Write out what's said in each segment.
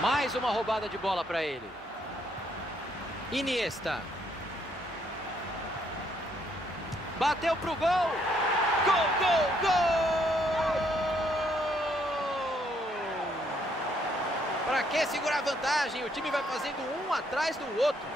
Mais uma roubada de bola para ele. Iniesta. Bateu pro gol. Gol, gol, gol! Para que segurar vantagem? O time vai fazendo um atrás do outro.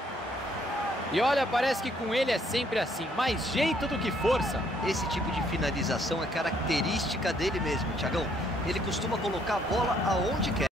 E olha, parece que com ele é sempre assim, mais jeito do que força. Esse tipo de finalização é característica dele mesmo, Thiagão. Ele costuma colocar a bola aonde quer.